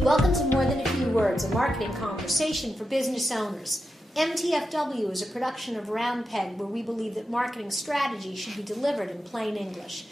Welcome to More Than a Few Words, a marketing conversation for business owners. MTFW is a production of Round Peg where we believe that marketing strategy should be delivered in plain English.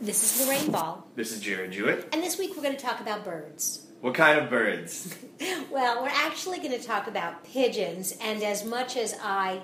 This is Lorraine Ball, This is Jared Jewett. and this week we're going to talk about birds. What kind of birds? Well, we're actually going to talk about pigeons, and as much as I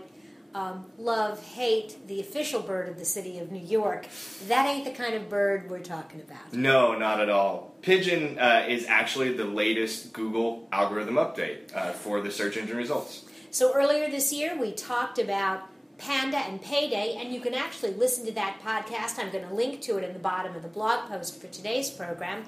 um, love, hate the official bird of the city of New York, that ain't the kind of bird we're talking about. No, not at all. Pigeon uh, is actually the latest Google algorithm update uh, for the search engine results. So earlier this year, we talked about Panda and Payday, and you can actually listen to that podcast. I'm going to link to it in the bottom of the blog post for today's program.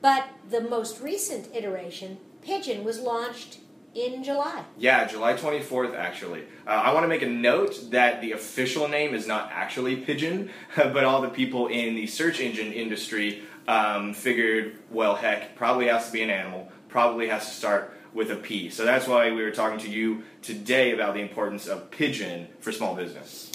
But the most recent iteration, Pigeon, was launched in July. Yeah, July 24th, actually. Uh, I want to make a note that the official name is not actually Pigeon, but all the people in the search engine industry um, figured, well, heck, probably has to be an animal, probably has to start with a P. So that's why we were talking to you today about the importance of Pigeon for small business.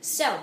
So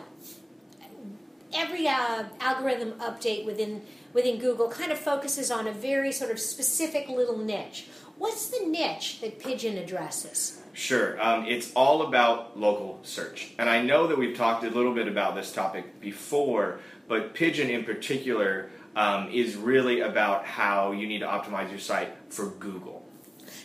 every uh, algorithm update within within Google kind of focuses on a very sort of specific little niche. What's the niche that Pigeon addresses? Sure. Um, it's all about local search. And I know that we've talked a little bit about this topic before, but Pigeon in particular um, is really about how you need to optimize your site for Google.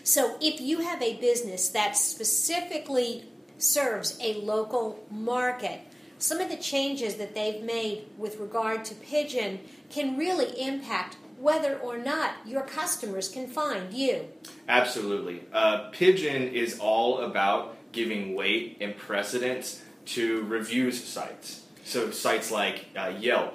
So, if you have a business that specifically serves a local market, some of the changes that they've made with regard to Pigeon can really impact whether or not your customers can find you. Absolutely. Uh, Pigeon is all about giving weight and precedence to reviews sites. So, sites like uh, Yelp,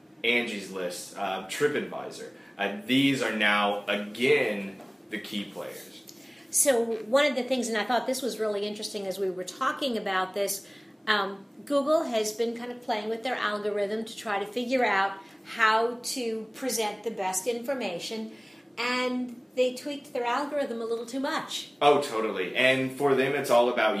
Angie's List, uh, TripAdvisor, uh, these are now, again, the key players. So, one of the things, and I thought this was really interesting as we were talking about this, um, Google has been kind of playing with their algorithm to try to figure out how to present the best information, and they tweaked their algorithm a little too much. Oh, totally. And for them, it's all about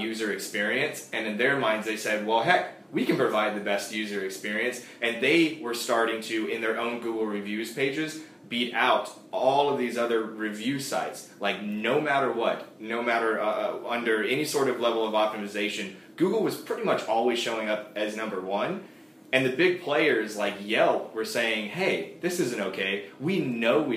user experience. And in their minds, they said, well, heck, we can provide the best user experience. And they were starting to, in their own Google reviews pages, beat out all of these other review sites. Like, no matter what, no matter uh, uh, under any sort of level of optimization, Google was pretty much always showing up as number one. And the big players like Yelp were saying, hey, this isn't okay. We know we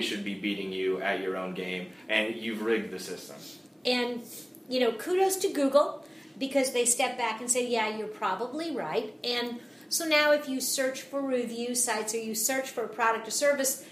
should be beating you at your own game, and you've rigged the system. And, you know, kudos to Google because they stepped back and said, yeah, you're probably right. And so now if you search for review sites or you search for a product or service,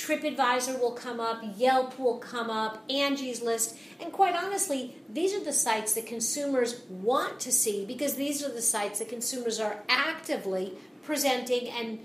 TripAdvisor will come up, Yelp will come up, Angie's List, and quite honestly, these are the sites that consumers want to see because these are the sites that consumers are actively presenting and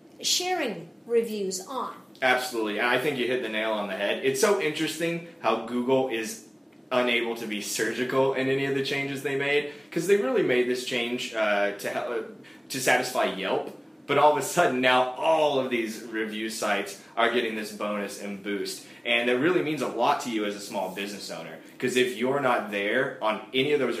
sharing reviews on. Absolutely. I think you hit the nail on the head. It's so interesting how Google is unable to be surgical in any of the changes they made because they really made this change uh, to hel- uh, to satisfy Yelp. But all of a sudden, now all of these review sites are getting this bonus and boost. And that really means a lot to you as a small business owner. Because if you're not there on any of those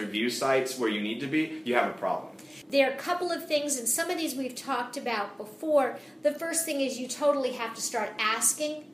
review sites where you need to be, you have a problem. There are a couple of things, and some of these we've talked about before. The first thing is you totally have to start asking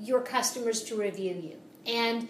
your customers to review you. And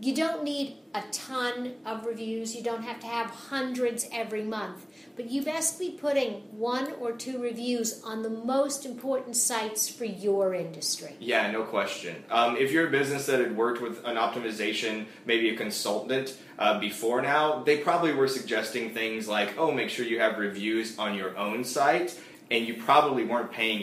you don't need a ton of reviews, you don't have to have hundreds every month, but you best be putting one or two reviews on the most important sites for your industry. Yeah, no question. Um, if you're a business that had worked with an optimization, maybe a consultant uh, before now, they probably were suggesting things like, oh, make sure you have reviews on your own site. And you probably weren't paying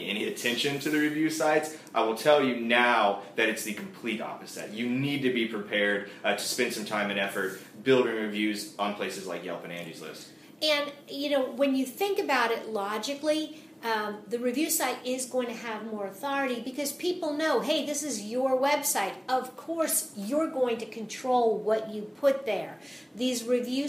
any attention to the review sites. I will tell you now that it's the complete opposite. You need to be prepared uh, to spend some time and effort building reviews on places like Yelp and Angie's List. And, you know, when you think about it logically, um, the review site is going to have more authority because people know, hey, this is your website. Of course, you're going to control what you put there. These review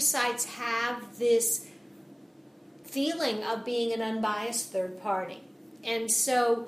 sites have this feeling of being an unbiased third party. And so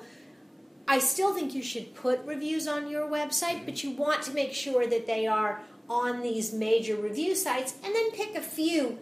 I still think you should put reviews on your website, but you want to make sure that they are on these major review sites and then pick a few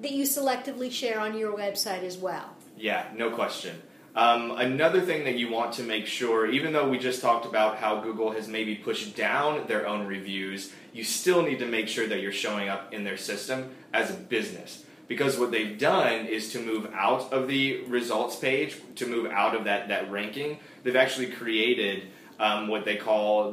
that you selectively share on your website as well. Yeah, no question. Um, another thing that you want to make sure, even though we just talked about how Google has maybe pushed down their own reviews, you still need to make sure that you're showing up in their system as a business. Because what they've done is to move out of the results page, to move out of that, that ranking, they've actually created um, what they call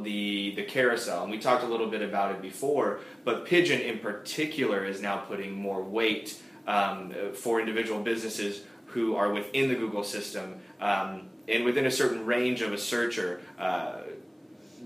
the, the carousel. And we talked a little bit about it before, but Pigeon in particular is now putting more weight um, for individual businesses who are within the Google system um, and within a certain range of a searcher, uh,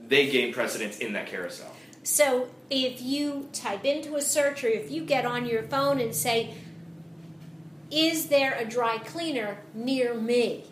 they gain precedence in that carousel. So if you type into a search or if you get on your phone and say, Is there a dry cleaner near me?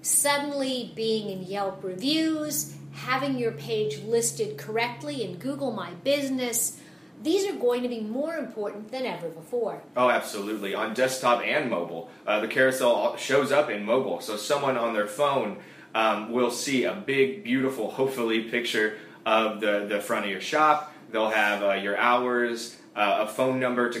Suddenly being in Yelp reviews, having your page listed correctly in Google My Business, these are going to be more important than ever before. Oh, absolutely. On desktop and mobile. Uh, the carousel shows up in mobile, so someone on their phone um, will see a big, beautiful, hopefully, picture of the, the front of your shop. They'll have uh, your hours, uh, a phone number to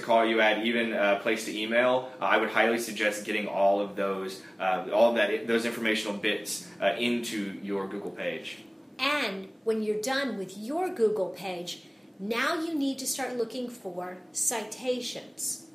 call you at, even a place to email. Uh, I would highly suggest getting all of those, uh, all that, those informational bits uh, into your Google page. And when you're done with your Google page, now you need to start looking for citations.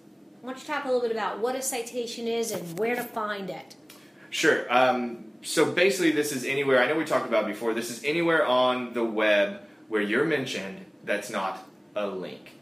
Why don't you talk a little bit about what a citation is and where to find it? Sure. Um, so basically, this is anywhere, I know we talked about before, this is anywhere on the web where you're mentioned that's not a link.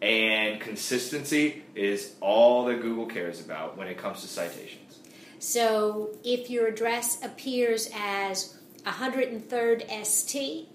And consistency is all that Google cares about when it comes to citations. So if your address appears as 103rd ST,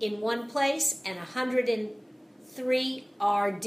in one place and 103 RD,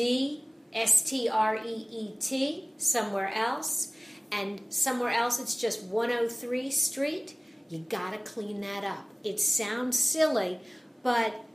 S T R E E T, somewhere else, and somewhere else it's just 103 Street, you gotta clean that up. It sounds silly, but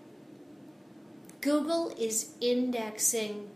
Google is indexing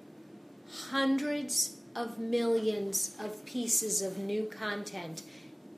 hundreds of millions of pieces of new content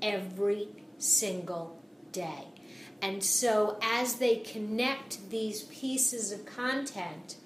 every single day. And so, as they connect these pieces of content,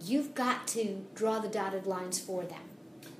you've got to draw the dotted lines for them.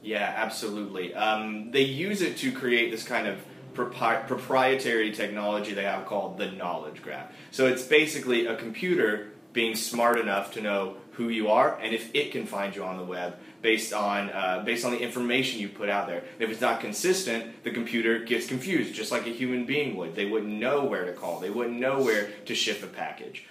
Yeah, absolutely. Um, they use it to create this kind of propri- proprietary technology they have called the knowledge graph. So, it's basically a computer being smart enough to know who you are and if it can find you on the web based on uh, based on the information you put out there. If it's not consistent, the computer gets confused, just like a human being would. They wouldn't know where to call. They wouldn't know where to ship a package.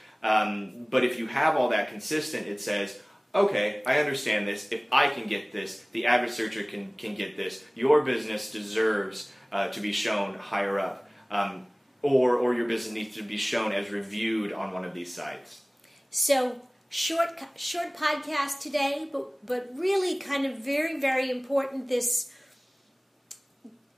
Um, but if you have all that consistent, it says, okay, I understand this. If I can get this, the average searcher can can get this. Your business deserves uh, to be shown higher up, um, or or your business needs to be shown as reviewed on one of these sites. So short short podcast today, but but really kind of very very important. This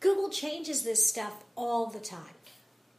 Google changes this stuff all the time,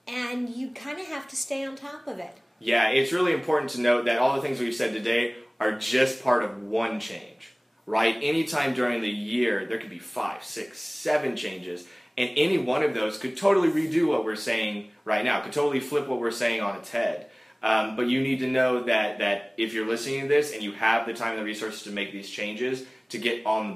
and you kind of have to stay on top of it. Yeah, it's really important to note that all the things we've said today are just part of one change, right? Anytime during the year, there could be five, six, seven changes, and any one of those could totally redo what we're saying right now, could totally flip what we're saying on its head. Um, but you need to know that that if you're listening to this and you have the time and the resources to make these changes, to get on the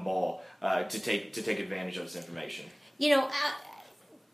ball, uh, to take to take advantage of this information. You know, uh,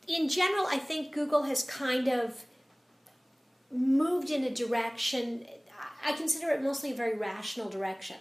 in general, I think Google has kind of moved in a direction. I consider it mostly a very rational direction.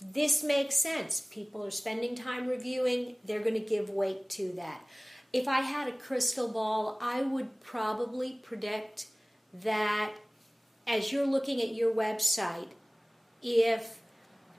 This makes sense. People are spending time reviewing, they're going to give weight to that. If I had a crystal ball, I would probably predict that as you're looking at your website, if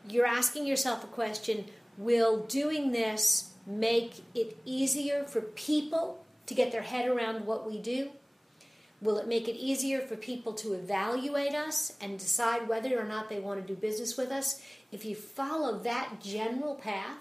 you're asking yourself a question, will doing this make it easier for people to get their head around what we do? Will it make it easier for people to evaluate us and decide whether or not they want to do business with us? If you follow that general path,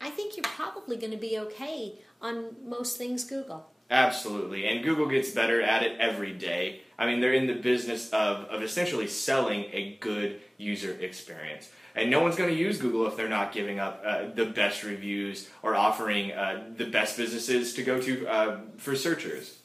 I think you're probably going to be okay on most things Google. Absolutely. And Google gets better at it every day. I mean, they're in the business of, of essentially selling a good user experience. And no one's going to use Google if they're not giving up uh, the best reviews or offering uh, the best businesses to go to uh, for searchers.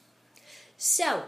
So,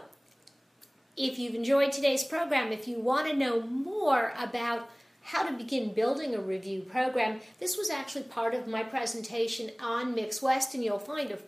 if you've enjoyed today's program, if you want to know more about how to begin building a review program. This was actually part of my presentation on Mix West, and you'll find a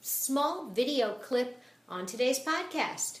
small video clip on today's podcast.